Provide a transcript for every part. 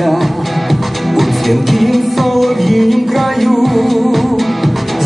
життя у т'янкім солов'їнім краю,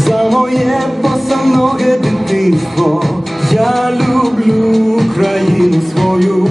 за моє босоноге дитинство я люблю країну свою,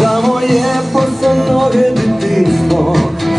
за моє босоноге дитинство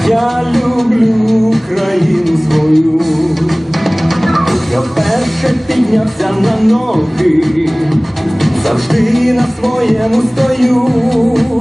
я люблю країну свою, я вперше піднявся на ноги, завжди на своєму стою.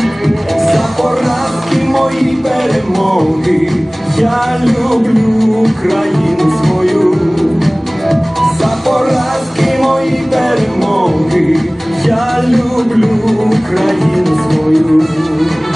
Україну свою.